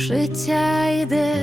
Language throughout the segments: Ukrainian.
Життя йде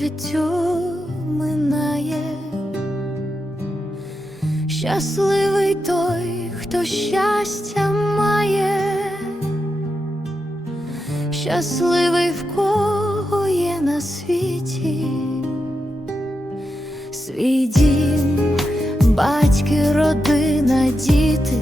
відтюминає, щасливий той, хто щастя має, щасливий в кого є на світі, свій дім, батьки, родина, діти,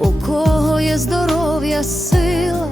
у кого є здоров'я, сила,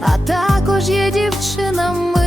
а також є дівчина мила,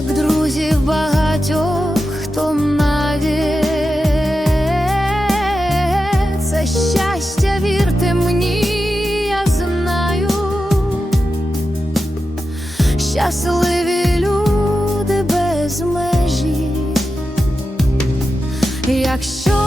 як друзів багатьох, хто навіть це щастя, вірте мені, я знаю, щасливі люди без межі, якщо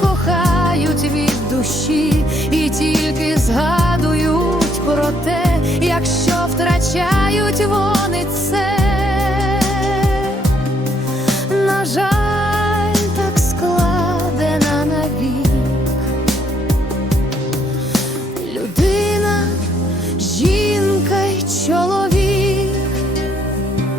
кохають від душі і тільки згадують про те, якщо втрачають вони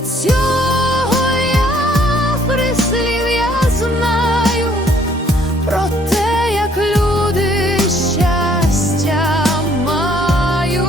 Цього я прислів'я знаю про те, як люди щастя мають,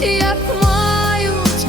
як мають,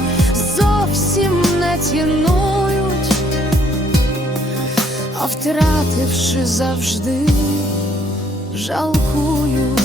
зовсім не цінують, а втративши завжди жалкую.